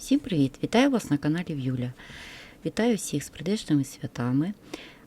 Всім привіт! Вітаю вас на каналі В'юля. Вітаю всіх з прийдешніми святами.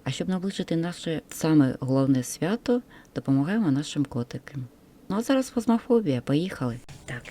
А щоб наближити наше саме головне свято, допомагаємо нашим котикам. Ну а зараз фазмофобія. Поїхали. Так,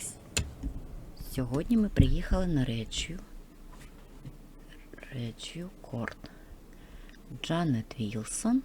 сьогодні ми приїхали на речію. Речію Корт. Джанет Вілсон.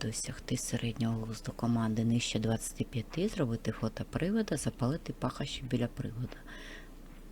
Досягти середнього глузду команди нижче 25, зробити фото привода, запалити пахощі біля привода.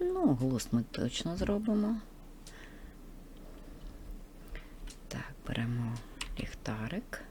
Ну, глузд ми точно зробимо. Так, беремо ліхтарик.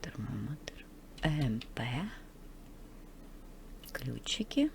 Термометр. ЕМП. Ключики.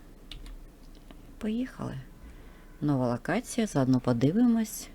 Поїхали. Нова локація, заодно подивимось.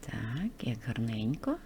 Так, як гарненько.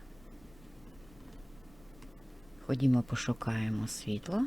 Ходімо, пошукаємо світло.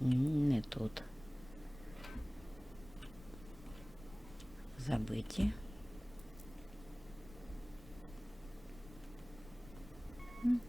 Не тут. Забиті.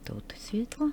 Тут світло.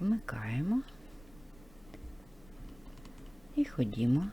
Вмикаємо ходімо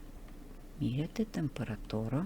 міряти температуру.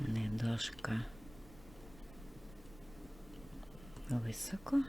Недошка високо.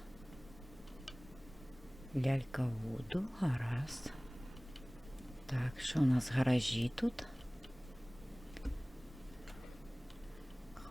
Лялька воду, гаразд. Так, що у нас в гаражі тут?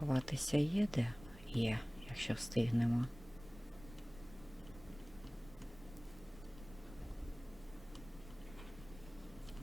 Ховатися є де? Є, якщо встигнемо.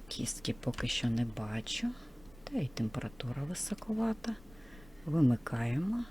Кістки поки що не бачу. Та й температура високовата. Вимикаємо.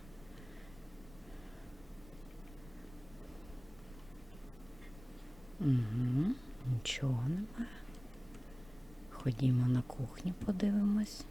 Угу, нічого немає. Ходімо на кухню, подивимось.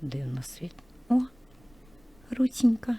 Дивно світ. О, руцінька.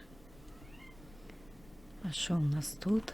А що у нас тут?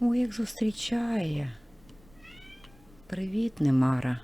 О, як зустрічає. Привіт, Немара.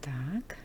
Так.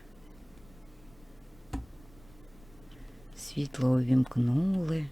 Світло увімкнули.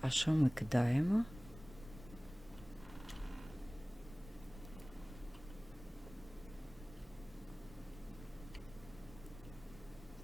А що ми кидаємо?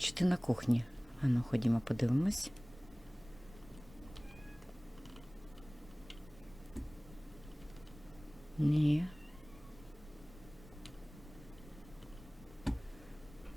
Чи ти на кухні? Ану, ходімо, подивимось. Ні.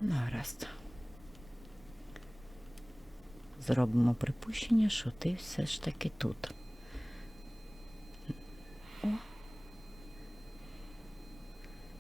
Ну, гаразд. Зробимо припущення, що ти все ж таки тут. О.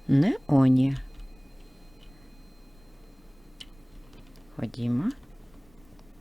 Не оні. Ходімо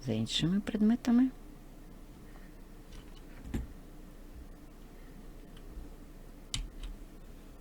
за іншими предметами.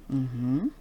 Угу.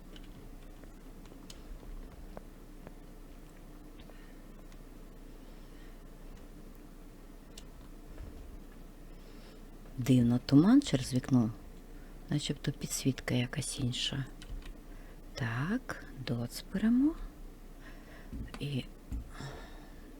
Дивно туман через вікно, начебто підсвітка якась інша. Так, доц беремо. І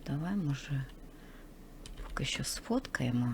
давай, може, поки що сфоткаємо.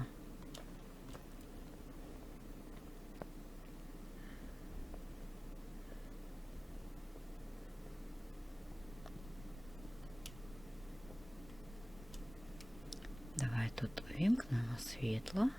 Давай тут увімкнемо світло.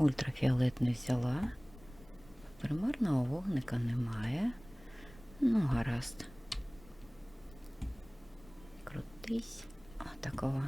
Вибач, ультрафіолет не взяла. Примарного вогника немає. Ну, гаразд. Крутись. О, такого.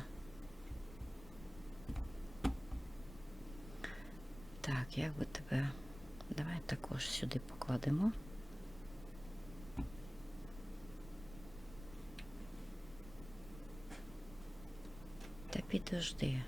Так, як би тебе Давай також сюди покладемо. Та підожди.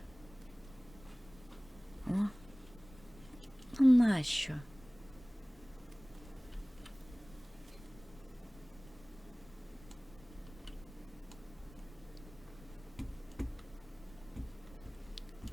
О. Нащо?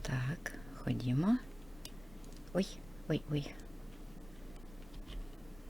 Так, ходімо. Ой, ой, ой.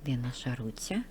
Де наша руця?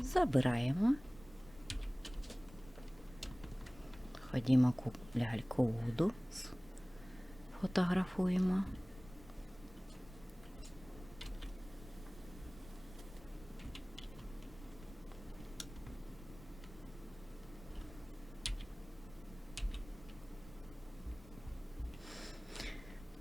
Забираємо. Ходімо ку ляльку Уду. Фотографуємо.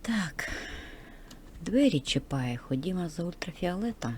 Так, двері чіпає, ходімо за ультрафіолетом.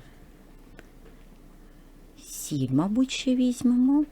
Сіль, мабуть, ще візьмемо.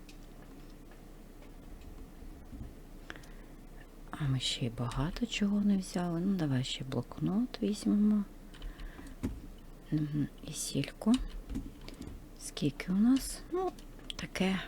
А ми ще й багато чого не взяли. Ну, давай ще блокнот візьмемо. І сільку. Скільки у нас? Ну, таке.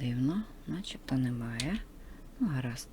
Дивно, начебто немає. Ну, гаразд.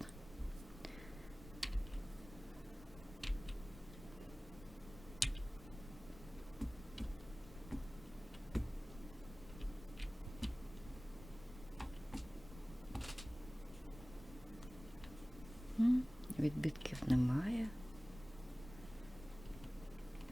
М, Відбитків немає.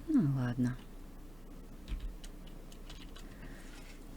Ну, ладно.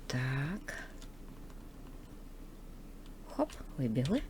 Так. Хоп, вибігли.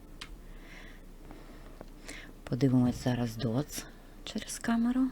Подивимось зараз доц через камеру.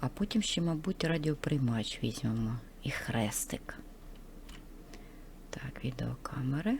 А потім ще, мабуть, радіоприймач візьмемо і хрестик. Так, відеокамери.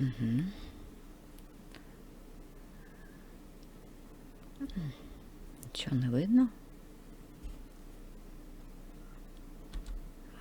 Угу. Нічого не видно.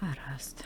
Гаразд.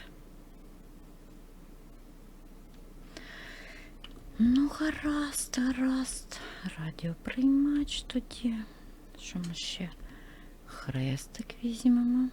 Ну, гаразд, гаразд. Радіоприймач тоді. Що ми ще? Хрестик візьмемо.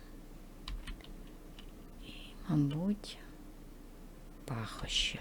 І, мабуть, пахощі.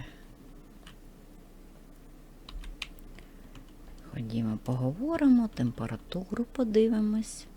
Ходімо, поговоримо, температуру подивимось.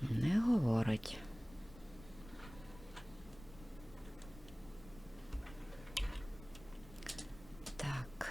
Не говорить. Так.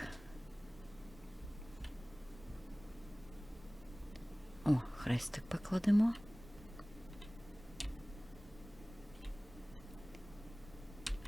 О, хрестик покладемо.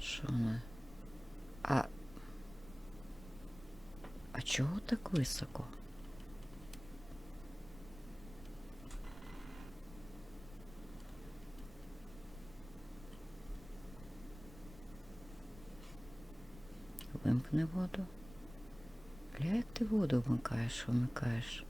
Що ми? А. А чого так високо? Вимкни воду. Гля, як ти воду вмикаєш, вмикаєш.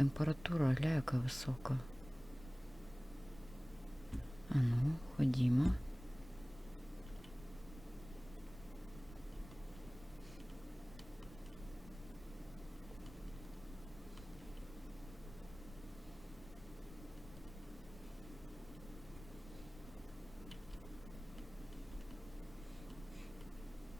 Температура гля, яка висока. А ну, ходімо.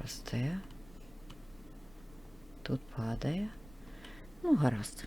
Росте. Тут падає. Ну, гаразд.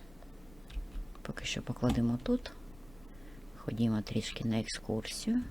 Поки що покладемо тут. Ходімо трішки на екскурсію.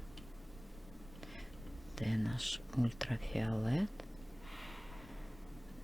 Де наш ультрафіолет?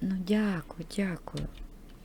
Ну, дякую, дякую.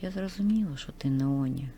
Я зрозуміла, що ти неоні.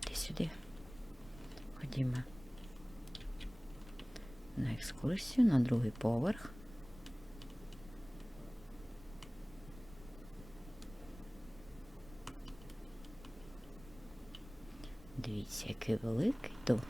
Ти сюди. Ходімо. На екскурсію на другий поверх. Дивіться, який великий дом.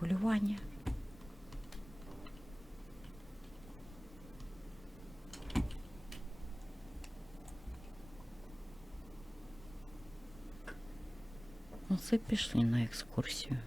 Полювання. Ну, це пішли на екскурсію.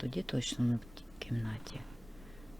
тоді точно не в тій кімнаті.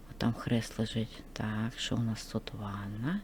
О, там хрест лежить. Так, що у нас тут ванна?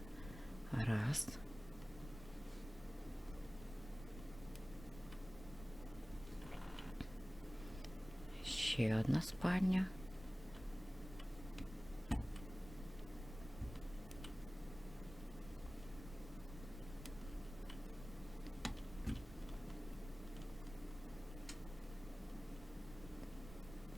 Раз. Ще одна спальня.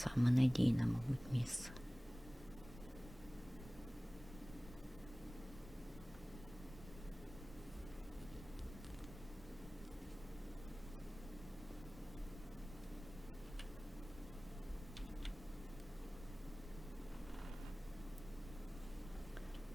Саме надійне, мабуть, місце.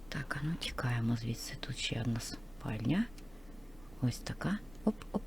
Так, а ну тікаємо звідси. Тут ще одна спальня. Ось така. Оп-оп.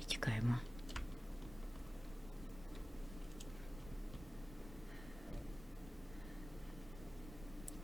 І тікаємо.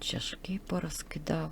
Чашки порозкидав.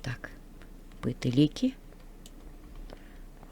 Так, пити ліки.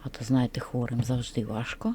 А то, знаєте, хворим завжди важко,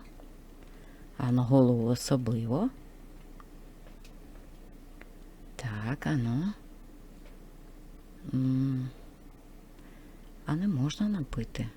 а на голову особливо. Так, а ну. А не можна напити.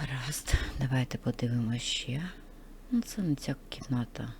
Гаразд, давайте подивимося ще. Ну, це не ця кімната.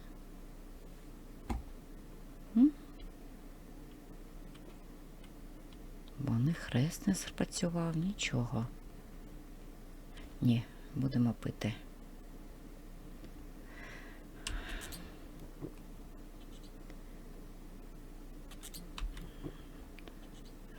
Бо не хрест не спрацював, нічого. Ні, будемо пити.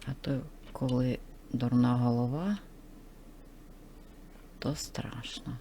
А то коли дурна голова, то страшно.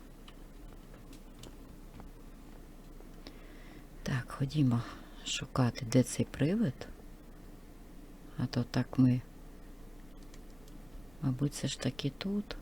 Так, ходімо шукати, де цей привид. А то так ми, мабуть, це ж таки тут.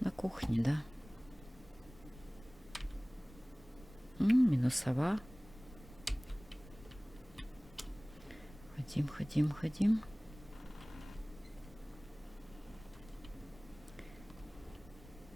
На кухні, да? М, мінусова. Ходім, ходім, ходім.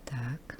Так.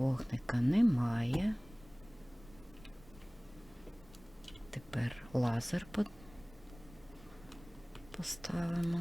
Вогника немає. Тепер лазер по- поставимо.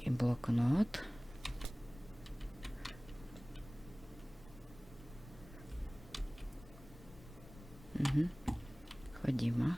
І блокнот. Угу. Ходімо.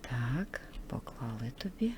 Так. Тобі.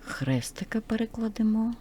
Хрестика перекладемо.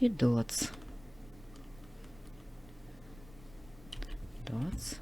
І доц. Доц.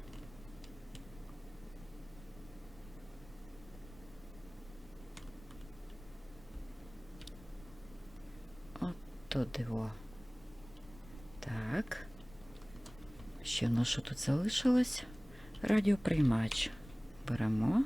От туди во. Так. Ще в нас що тут залишилось? Радіоприймач. Беремо.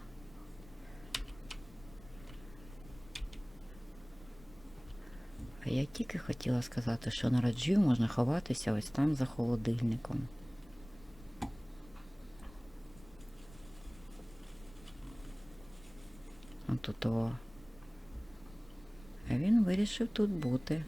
А я тільки хотіла сказати, що на раджію можна ховатися ось там за холодильником. Отут о. А він вирішив тут бути.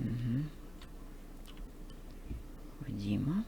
Угу. Ходімо.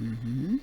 Угу.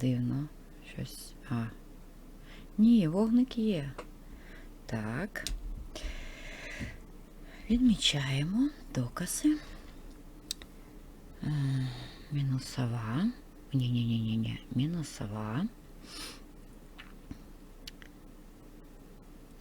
Дивно. Щось. А. Ні, вогник є. Так. Відмічаємо докази. Е, Мінусова. Ні-ні-ні-ні-ні. Мінусова.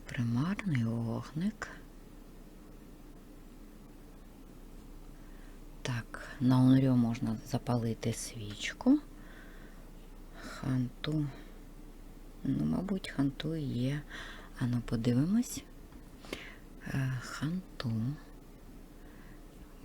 Примарний вогник. Так, на унрю можна запалити свічку. Ханту. Ну, мабуть, ханту є. А ну подивимось. Е, Ханту.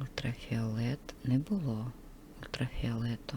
Ультрафіолет не було ультрафіолету.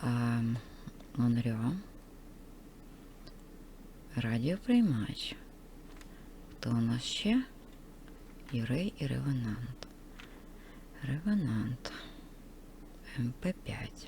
А Монрьо. Радіоприймач. Хто у нас ще? Ірей і Ревенант. Ревенант. МП5.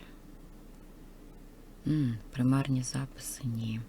М, примарні записи ні.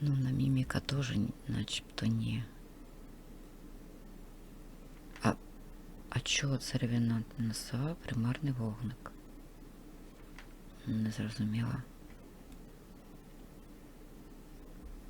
Ну, на міміка теж начебто ні. А, а чого це ревенант носова примарний вогник? Не зрозуміла.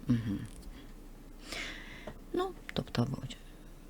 Угу. Ну, тобто,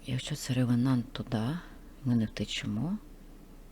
якщо це ревенант, то да, ми не втечемо.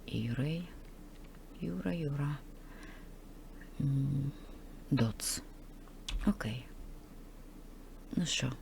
І Юрей. Юра, Юра. Доц. Окей. Ну що,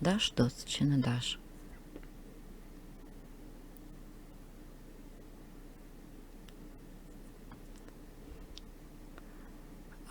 даш доц чи не даш?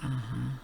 Ага.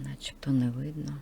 Начебто не видно.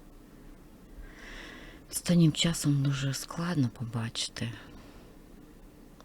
Останнім часом дуже складно побачити.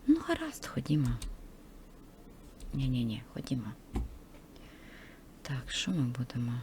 Ну, гаразд, ходімо. Ні-ні-ні, ходімо. Так, що ми будемо?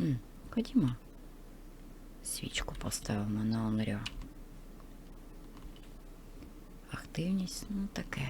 М, ходімо. Свічку поставимо на онря. Активність, ну таке.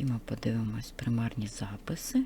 Ходімо, подивимось примарні записи.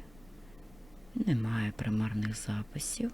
Немає примарних записів.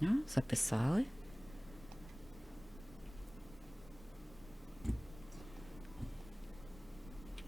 Достатньо. Записали.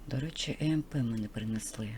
До речі, ЕМП ми не принесли.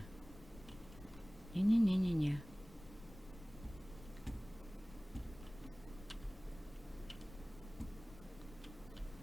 Ні-ні-ні-ні-ні.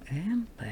ЕМП.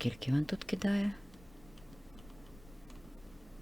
Наскільки він тут кидає?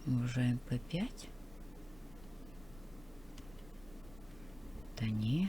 Може МП5? Та ні.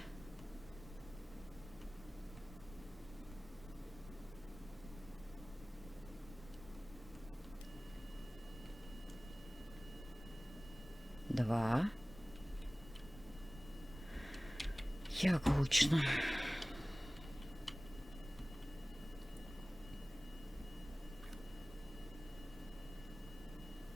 Два. Як гучно.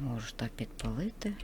Можу так підпалити.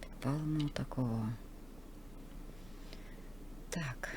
Підпалимо такого. Так.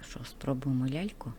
Що, спробуємо ляльку?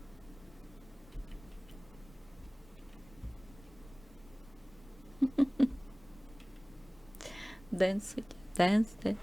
Денсить, денсить.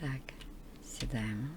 Так, сідаємо.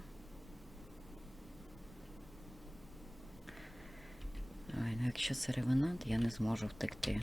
Ой, ну якщо це ревенант, я не зможу втекти.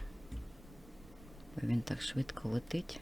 Бо він так швидко летить.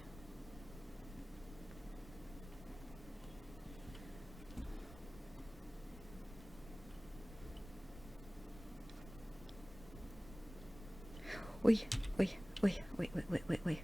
Ой, ой, ой, ой, ой, ой, ой, ой.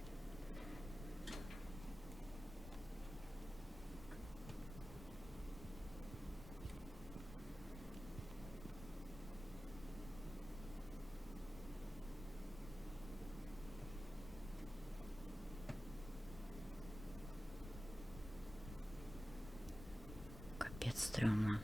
Капець стрьомно.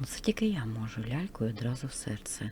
Ну, Це тільки я можу лялькою одразу в серце.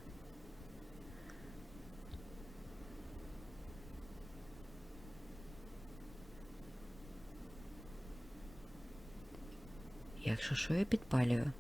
Якщо що, я підпалюю.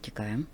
Тікаємо.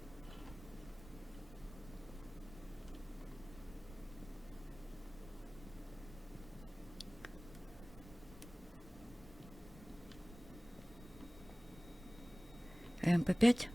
МП5?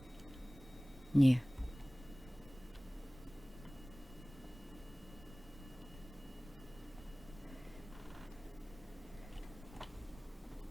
Ні.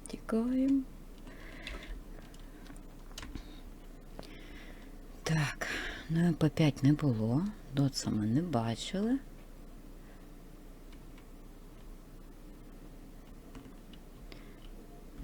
Тікаємо. Ну МП5 не було. Доца ми не бачили.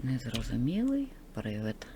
Незрозумілий привид.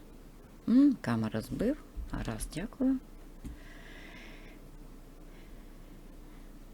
М, камера збив. Гаразд, дякую.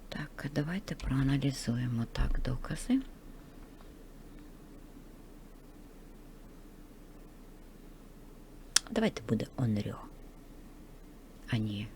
Так, давайте проаналізуємо так докази. Давайте буде Онрьо. А ні,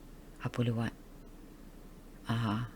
а полювання. Ага.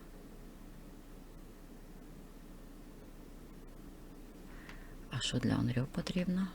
А що для Онрьо потрібно?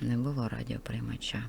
Не було радіоприймача.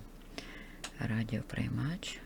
Радіоприймач.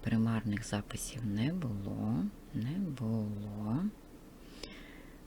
Примарних записів не було. Не було.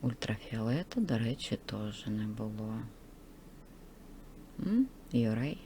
Ультрафіолету, до речі, теж не було. Юрей.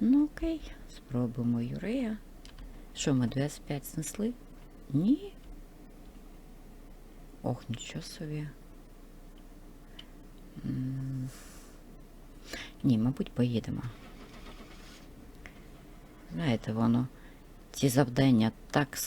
Ну окей, спробуємо Юрея. Що, ми 25 знесли? Ні. Ох, нічого собі. Ні, мабуть, поїдемо. Знаєте, воно ці завдання так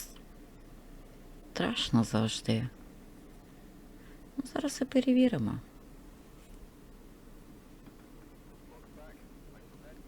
страшно завжди. Ну, зараз і перевіримо.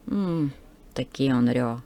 М, такий онрьо.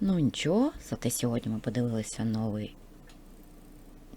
Ну нічого, зате сьогодні ми подивилися новий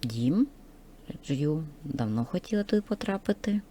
дім. Джю. Давно хотіла туди потрапити.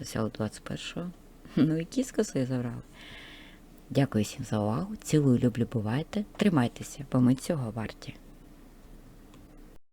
Взяли 21-го. Ну і кіску свою забрав. Дякую всім за увагу. Цілую, люблю, бувайте. Тримайтеся, бо ми цього варті.